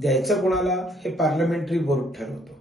द्यायचं कोणाला हे पार्लमेंटरी बोर्ड ठरवतो.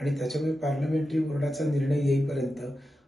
आणि त्याच्यामुळे पार्लमेंटरी बोर्डाचा निर्णय येईपर्यंत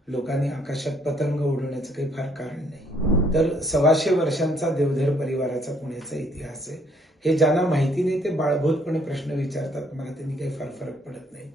लोकांनी आकाशात पतंग उडवण्याचं काही फार कारण नाही. तर सव्वाशे वर्षांचा देवधर परिवाराचा पुण्याचा इतिहास आहे. हे ज्यांना माहिती नाही ते बाळभूतपणे प्रश्न विचारतात. मला त्यांनी काही फार फरक पडत नाही.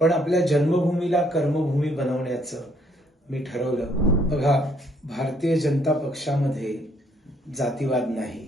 पण आपल्या जन्मभूमीला कर्मभूमी बनवण्याचं मी ठरवलं. बघा भारतीय जनता पक्षामध्ये जातीवाद नाही.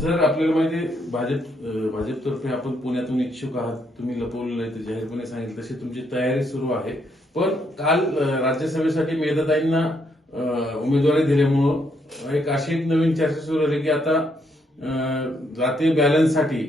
सर आपल्याला माहिती आहे, भाजप भाजपतर्फे आपण पुण्यातून इच्छुक आहात. तुम्ही लपवलेलं आहे जाहीरपणे सांगितलं तशी तुमची तयारी सुरू आहे. पण काल राज्यसभेसाठी मेधताईंना उमेदवारी दिल्यामुळं एक अशी एक नवीन चर्चा सुरू झाली की आता जातीय बॅलन्ससाठी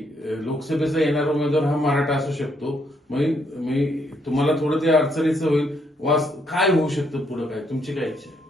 लोकसभेचा येणारा उमेदवार हा मराठा असू शकतो. मग मी तुम्हाला थोडं ते अडचणीचं होईल. वास काय होऊ शकतं पुढं काय? तुमची काय इच्छा आहे?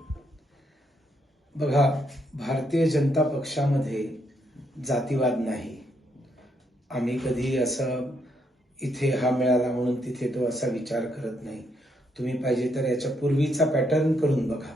बघा भारतीय जनता पक्षामध्ये जातीवाद नाही. आम्ही कधी असं इथे हा मिळाला म्हणून तिथे तो असा विचार करत नाही. तुम्ही पाहिजे तर याच्या पूर्वीचा पॅटर्न करून बघा.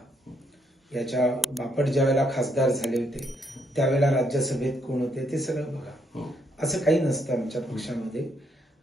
याच्या बापट ज्या वेळेला खासदार झाले होते त्यावेळेला राज्यसभेत कोण होते ते सगळं बघा. हो. असं काही नसतं आमच्या पक्षामध्ये.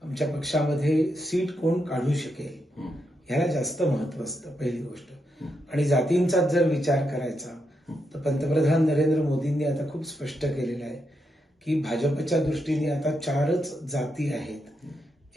आमच्या पक्षामध्ये सीट कोण काढू शकेल. ह्याला जास्त महत्त्व असतं पहिली गोष्ट. आणि जातींचा जर विचार करायचा पंतप्रधान नरेंद्र मोदींनी आता खूप स्पष्ट केलेलं आहे की भाजपच्या दृष्टीने आता चारच जाती आहेत.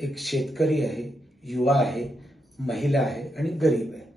एक शेतकरी आहे युवा आहे महिला आहे आणि गरीब आहे.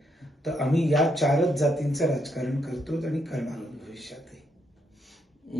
तर आम्ही या चारच जातींचं राजकारण करतो आणि करणार आहोत भविष्यातही.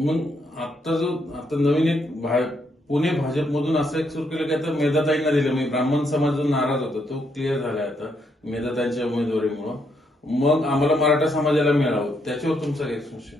मग आता जो आता नवीन एक भा- पुणे भाजपमधून असं एक सुरू केलं की आता मेधाताईंना दिलं. म्हणजे ब्राह्मण समाज जो नाराज होता. तो क्लिअर झाला आता मेधाताईंच्या उमेदवारीमुळं. मग आम्हाला मराठा समाजाला मिळावं. त्याच्यावर तुमचा काय संशय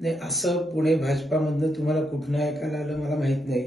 नाही असं पुणे भाजपामधनं तुम्हाला कुठनं ऐकायला आलं मला माहीत नाही.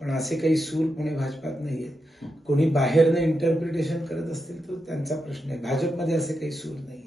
पण असे काही सूर पुणे भाजपात नाहीयेत. कोणी बाहेरनं इंटरप्रिटेशन करत असतील तर त्यांचा प्रश्न आहे. भाजपमध्ये असे काही सूर नाही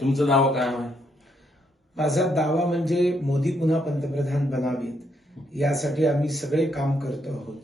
तुमचा दावा काय आहे? माझा दावा म्हणजे मोदी पुन्हा पंतप्रधान बनावेत. यासाठी आम्ही सगळे काम करतो आहोत.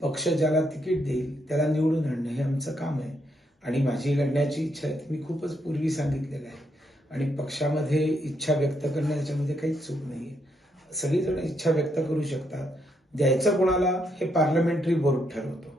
पक्ष ज्याला तिकीट देईल त्याला निवडून आणणं हे आमचं काम आहे. आणि माझी लढण्याची इच्छा आहे मी खूपच पूर्वी सांगितलेलं आहे. आणि पक्षामध्ये इच्छा व्यक्त करणं याच्यामध्ये काहीच चूक नाहीये सगळीजण इच्छा व्यक्त करू शकतात. द्यायचं कोणाला हे पार्लमेंटरी बोर्ड ठरवतो.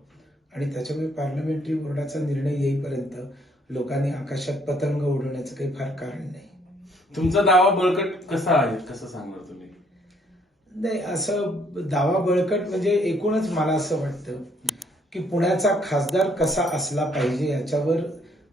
आणि त्याच्यामुळे पार्लमेंटरी बोर्डाचा निर्णय येईपर्यंत लोकांनी आकाशात पतंग उडवण्याचं काही फार कारण नाही. तुमचा दावा बळकट कसा आहे? कसं सांगणार तुम्ही? नाही असं दावा बळकट म्हणजे एकूणच मला असं वाटतं की पुण्याचा खासदार कसा असला पाहिजे याच्यावर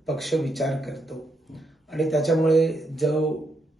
पक्ष विचार करतो. आणि त्याच्यामुळे जो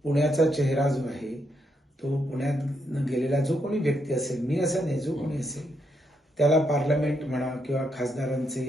पुण्याचा चेहरा जो आहे तो पुण्यात गेलेला जो कोणी व्यक्ती असेल मी असं नाही जो कोणी असेल त्याला पार्लमेंट म्हणा किंवा खासदारांचे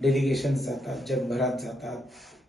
डेलिगेशन जातात जगभरात जातात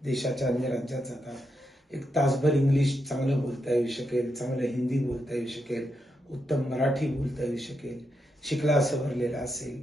देशाच्या अन्य राज्यात जातात. एक तासभर इंग्लिश चांगलं बोलता येऊ शकेल चांगलं हिंदी बोलता येऊ शकेल उत्तम मराठी बोलता येऊ शकेल शिकला असं भरलेला असेल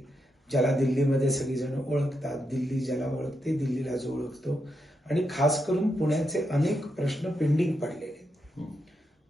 ज्याला दिल्लीमध्ये सगळीजण ओळखतात दिल्ली ज्याला ओळखते दिल्लीला जो ओळखतो. आणि खास करून पुण्याचे अनेक प्रश्न पेंडिंग पडलेले आहेत.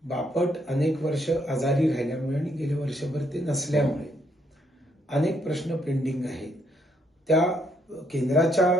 बापट अनेक वर्ष आजारी राहिल्यामुळे आणि गेले वर्षभर ते नसल्यामुळे अनेक प्रश्न पेंडिंग आहेत. त्या केंद्राच्या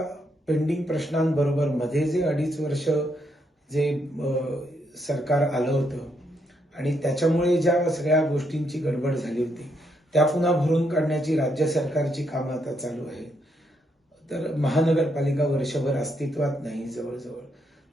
पेंडिंग प्रश्नांबरोबरमध्ये जे अडीच वर्ष जे सरकार आलं होतं आणि त्याच्यामुळे ज्या सगळ्या गोष्टींची गडबड झाली होती त्या पुन्हा भरून काढण्याची राज्य सरकारची कामं आता चालू आहेत. तर महानगरपालिका वर्षभर अस्तित्वात नाही जवळजवळ.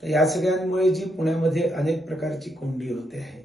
तर या सगळ्यांमुळे जी पुण्यामध्ये अनेक प्रकारची कोंडी होते आहे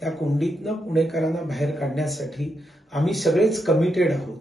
त्या कोंडीतनं पुणेकरांना बाहेर काढण्यासाठी आम्ही सगळेच कमिटेड आहोत.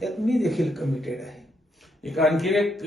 त्यात मी देखील कमिटेड आहे. एक आणखीन एक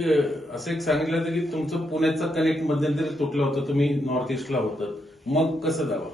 असं एक सांगितलं होतं की तुमचं पुण्याचा कनेक्ट मध्यंतरी तुटलं होतं तुम्ही नॉर्थ ईस्टला होतं. मग कसं जावं?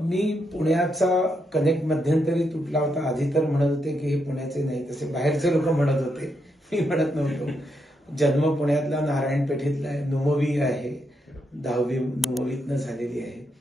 मी पुण्याचा कनेक्ट मध्यंतरी तुटला होता. आधी तर म्हणत होते की हे पुण्याचे नाही तसे बाहेरचे लोक म्हणत होते. मी म्हणत नव्हतो. जन्म पुण्यातला नारायणपेठेतला आहे नुमवी आहे. दहावी नुमवीतनं झालेली आहे.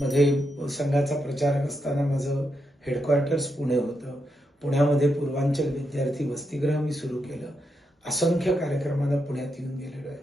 मध्ये संघाचा प्रचारक असताना माझं हेडक्वार्टर्स पुणे होतं. पुण्यामध्ये पूर्वांचल विद्यार्थी वसतिगृह मी सुरू केलं. असंख्य कार्यक्रमांना पुण्यात येऊन गेलेलो आहे.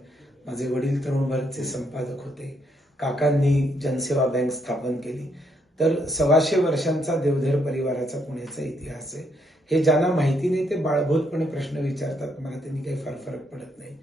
माझे वडील तरुण भारतचे संपादक होते. काकांनी जनसेवा बँक स्थापन केली. तर सव्वाशे वर्षांचा देवधर परिवाराचा पुण्याचा इतिहास आहे. हे ज्यांना माहिती नाही ते बाळभूतपणे प्रश्न विचारतात. मला त्यांनी काही फार फरक पडत नाही.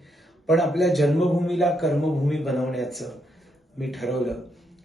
पण आपल्या जन्मभूमीला कर्मभूमी बनवण्याचं मी ठरवलं.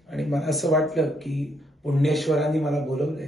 आणि मला असं वाटलं की पुण्येश्वरांनी मला बोलवलंय.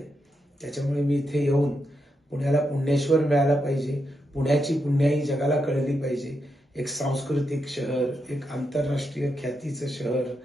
त्याच्यामुळे मी इथे येऊन पुण्याला पुण्येश्वर मिळाला पाहिजे. पुण्याची पुण्याई जगाला कळली पाहिजे. एक सांस्कृतिक शहर एक आंतरराष्ट्रीय ख्यातीचं शहर.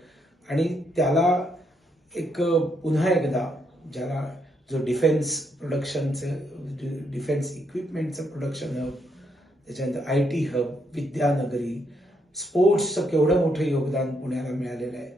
आणि त्याला एक पुन्हा एकदा ज्याला जो डिफेन्स प्रोडक्शनचं डिफेन्स इक्विपमेंटचं प्रोडक्शन हब त्याच्यानंतर आय टी हब विद्यानगरी स्पोर्ट्सचं केवढं मोठं योगदान पुण्याला मिळालेलं आहे.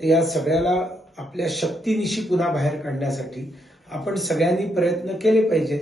तर या सगळ्याला आपल्या शक्तीनिशी पुन्हा बाहेर काढण्यासाठी आपण सगळ्यांनी प्रयत्न केले पाहिजेत.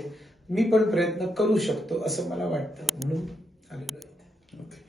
मी पण प्रयत्न करू शकतो असं मला वाटतं. म्हणून आलेलो आहे. ओके